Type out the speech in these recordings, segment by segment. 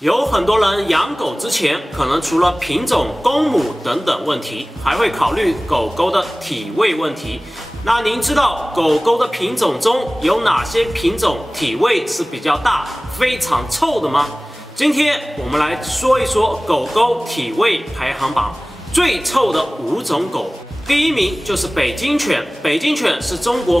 有很多人养狗之前，可能除了品种、公母等等问题，还会考虑狗狗的体味问题。那您知道狗狗的品种中有哪些品种体味是比较大、非常臭的吗？今天我们来说一说狗狗体味排行榜最臭的五种狗。第一名就是北京犬，北京犬是中国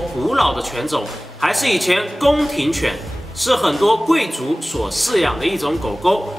古老的犬种，还是以前宫廷犬。是很多贵族所饲养的一种狗狗。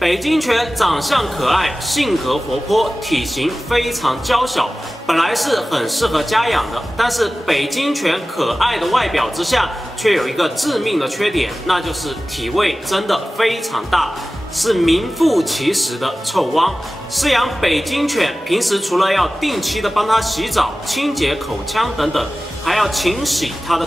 北京犬长相可爱，性格活泼，体型非常娇小，本来是很适合家养的。但是北京犬可爱的外表之下，却有一个致命的缺点，那就是体味真的非常大，是名副其实的臭汪。饲养北京犬，平时除了要定期的帮它洗澡、清洁口腔等等。还要勤洗它的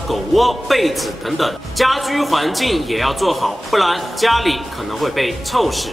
狗窝、被子等等，家居环境也要做好，不然家里可能会被臭死。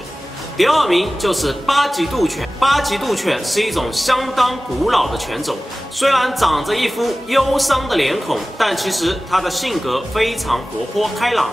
第二名就是巴吉杜犬，巴吉杜犬是一种相当古老的犬种，虽然长着一副忧伤的脸孔，但其实它的性格非常活泼开朗，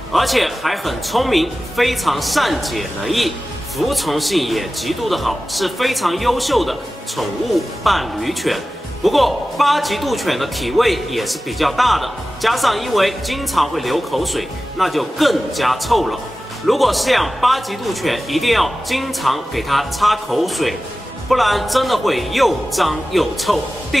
而且还很聪明，非常善解人意，服从性也极度的好，是非常优秀的宠物伴侣犬。不过巴吉杜犬的体味也是比较大的，加上因为经常会流口水，那就更加臭了。如果饲养巴吉杜犬，一定要经常给它擦口水，不然真的会又脏又臭。第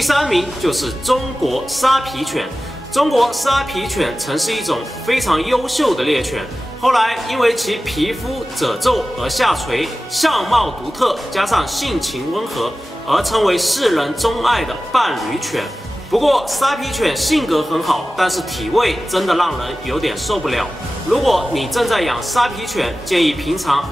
三名就是中国沙皮犬，中国沙皮犬曾是一种非常优秀的猎犬，后来因为其皮肤褶皱而下垂，相貌独特，加上性情温和。而成为世人钟爱的伴侣犬。不过沙皮犬性格很好，但是体味真的让人有点受不了。如果你正在养沙皮犬，建议平常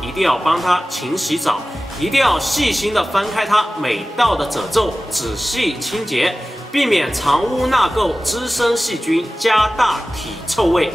一定要帮它勤洗澡，一定要细心的翻开它每道的褶皱，仔细清洁，避免藏污纳垢滋生细菌，加大体臭味。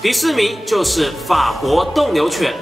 第四名就是法国斗牛犬。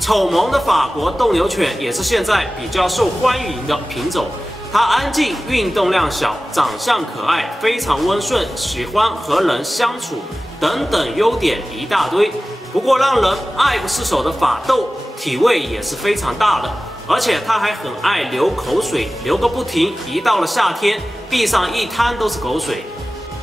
丑萌的法国斗牛犬也是现在比较受欢迎的品种。它安静，运动量小，长相可爱，非常温顺，喜欢和人相处，等等优点一大堆。不过让人爱不释手的法斗，体味也是非常大的，而且它还很爱流口水，流个不停。一到了夏天，地上一滩都是口水。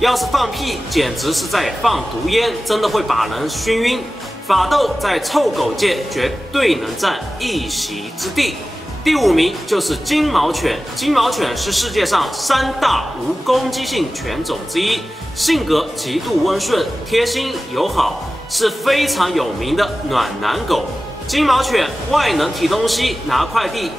要是放屁，简直是在放毒烟，真的会把人熏晕。法斗在臭狗界绝对能占一席之地。第五名就是金毛犬，金毛犬是世界上三大无攻击性犬种之一，性格极度温顺、贴心友好，是非常有名的暖男狗。金毛犬外能提东西、拿快递，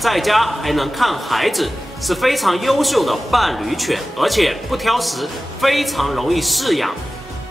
在家还能看孩子，是非常优秀的伴侣犬，而且不挑食，非常容易饲养。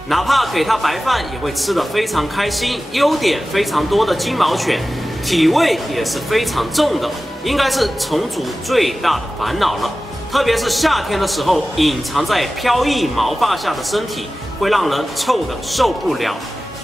哪怕给它白饭，也会吃得非常开心。优点非常多的金毛犬，体味也是非常重的，应该是虫主最大的烦恼了。特别是夏天的时候，隐藏在飘逸毛发下的身体会让人臭得受不了。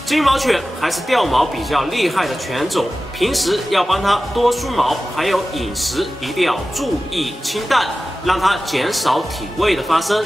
金毛犬还是掉毛比较厉害的犬种，平时要帮它多梳毛，还有饮食一定要注意清淡，让它减少体味的发生。